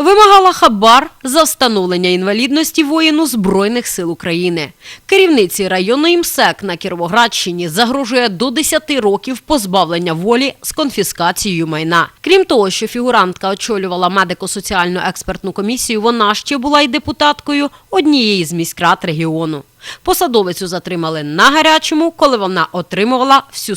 Вимагала хабар за встановлення інвалідності воїну Збройних сил України. Керівниці районної МСЕК на Кіровоградщині загрожує до 10 років позбавлення волі з конфіскацією майна. Крім того, що фігурантка очолювала медико-соціальну експертну комісію, вона ще була й депутаткою однієї з міськрад регіону. Посадовицю затримали на гарячому, коли вона отримувала всю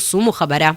суму хабаря.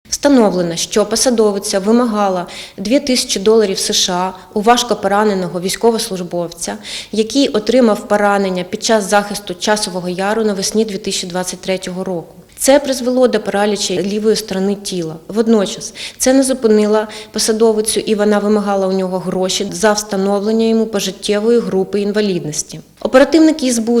Встановлено, що посадовиця вимагала 2 тисячі доларів США у важко пораненого військовослужбовця, який отримав поранення під час захисту часового яру навесні 2023 року. Це призвело до паралічі лівої сторони тіла. Водночас це не зупинило посадовицю, і вона вимагала у нього гроші за встановлення йому пожиттєвої групи інвалідності. Оперативники СБУ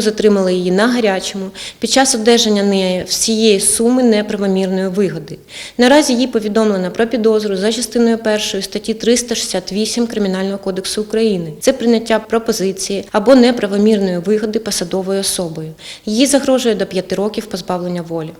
затримали її на гарячому під час одержання неї всієї суми неправомірної вигоди. Наразі їй повідомлено про підозру за частиною першої статті 368 Кримінального кодексу України. Це прийняття пропозиції або неправомірної вигоди посадовою особою. Їй загрожує до 5 років позбавлення волі.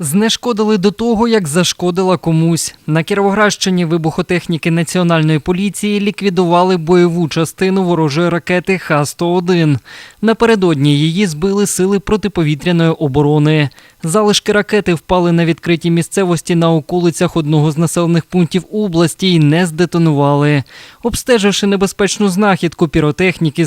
Знешкодили до того, як зашкодила комусь. На Кіровоградщині вибухотехніки Національної поліції ліквідували бойову частину ворожої ракети Х-101. Напередодні її збили сили протиповітряної оборони. Залишки ракети впали на відкритій місцевості на околицях одного з населених пунктів області і не здетонували. Обстеживши небезпечну знахідку, піротехніки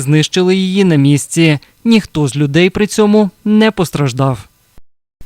знищили її на місці. Ніхто з людей при цьому не постраждав.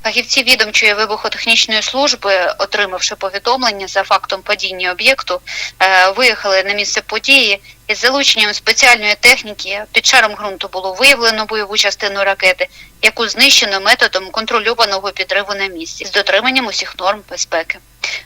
Фахівці відомчої вибухотехнічної служби, отримавши повідомлення за фактом падіння об'єкту, е, виїхали на місце події із залученням спеціальної техніки. Під шаром ґрунту було виявлено бойову частину ракети, яку знищено методом контрольованого підриву на місці з дотриманням усіх норм безпеки.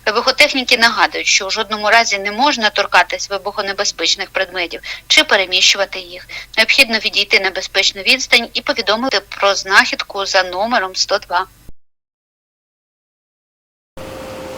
Вибухотехніки нагадують, що у жодному разі не можна торкатись вибухонебезпечних предметів чи переміщувати їх. Необхідно відійти на безпечну відстань і повідомити про знахідку за номером 102.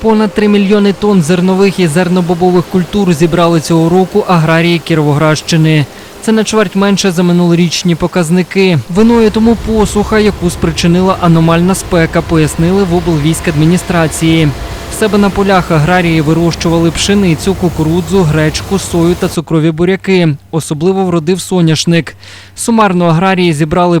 Понад 3 мільйони тонн зернових і зернобобових культур зібрали цього року аграрії Кіровоградщини. Це на чверть менше за минулорічні показники. Виною тому посуха, яку спричинила аномальна спека, пояснили в облвійськадміністрації. В себе на полях аграрії вирощували пшеницю, кукурудзу, гречку, сою та цукрові буряки. Особливо вродив соняшник. Сумарно аграрії зібрали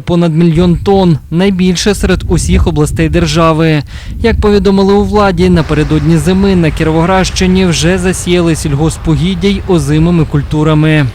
понад мільйон тонн, найбільше серед усіх областей держави. Як повідомили у владі, напередодні зими на Кіровоградщині вже засіяли сільгоспугіддя й озимими культурами.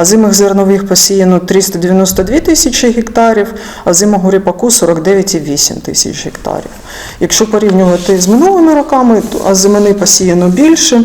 Озимих зернових посіяно 392 тисячі гектарів, озимого ріпаку 49,8 тисяч гектарів. Якщо порівнювати з минулими роками, то озимини посіяно більше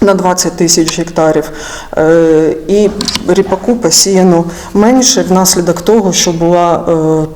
на 20 тисяч гектарів, е, і ріпаку посіяно менше внаслідок того, що була е,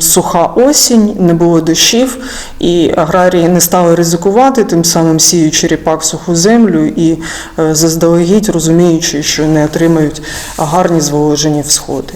суха осінь, не було дощів, і аграрії не стали ризикувати, тим самим сіючи ріпак в суху землю і е, заздалегідь розуміючи, що не отримають гарні зволожені всходи.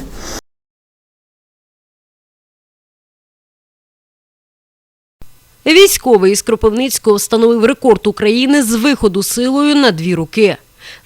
Військовий із Кропивницького встановив рекорд України з виходу силою на дві руки.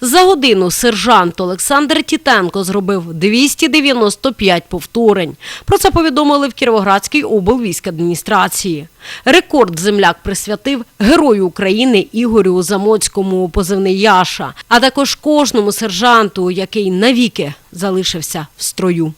За годину сержант Олександр Тітенко зробив 295 повторень. Про це повідомили в Кіровоградській облвійськадміністрації. Рекорд земляк присвятив Герою України Ігорю Замоцькому позивний Яша, а також кожному сержанту, який навіки залишився в строю.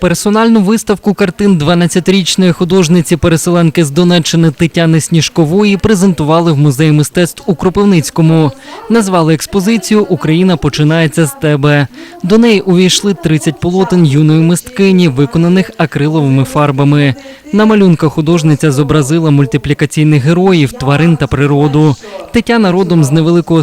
Персональну виставку картин 12-річної художниці-переселенки з Донеччини Тетяни Сніжкової презентували в музеї мистецтв у Кропивницькому. Назвали експозицію Україна починається з тебе. До неї увійшли 30 полотен юної мисткині, виконаних акриловими фарбами. На малюнках художниця зобразила мультиплікаційних героїв, тварин та природу. Тетяна родом з невеликого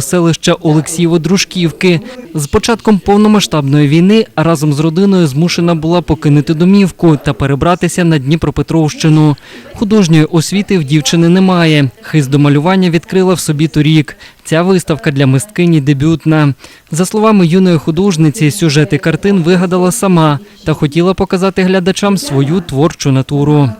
селища Олексієво-Дружківки. З початком повномасштабної війни разом з родиною змушена була покинути домівку та перебратися на Дніпропетровщину. Художньої освіти в дівчини немає. Хист до малювання відкрила в собі торік. Ця виставка для мисткині дебютна. За словами юної художниці, сюжети картин вигадала сама та хотіла показати глядачам свою творчу натуру.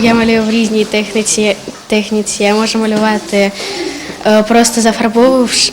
Я малюю в різній техніці. техніці. Я можу малювати просто зафарбовувавши,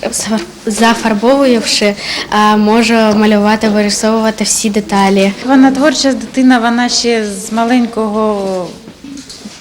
зафарбовуючи, е, можу малювати, вирисовувати всі деталі. Вона творча дитина, вона ще з маленького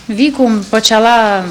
віку почала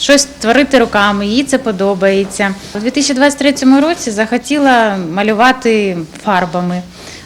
щось творити руками, їй це подобається. У 2023 році захотіла малювати фарбами.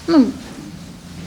Ну,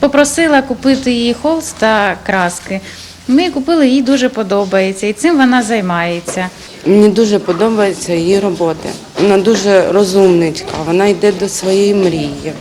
попросила купити їй холст та краски. Ми купили, їй дуже подобається, і цим вона займається. Мені дуже подобаються її роботи. Вона дуже розумничка, вона йде до своєї мрії.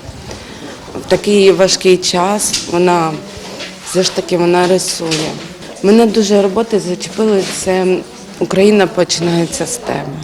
В такий важкий час вона все ж таки вона рисує. Мене дуже роботи зачепили це Україна починається з теми.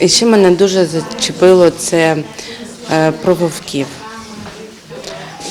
І ще мене дуже зачепило це е, про вовків.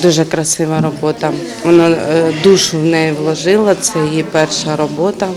Дуже красива робота. Вона е, душу в неї вложила, це її перша робота.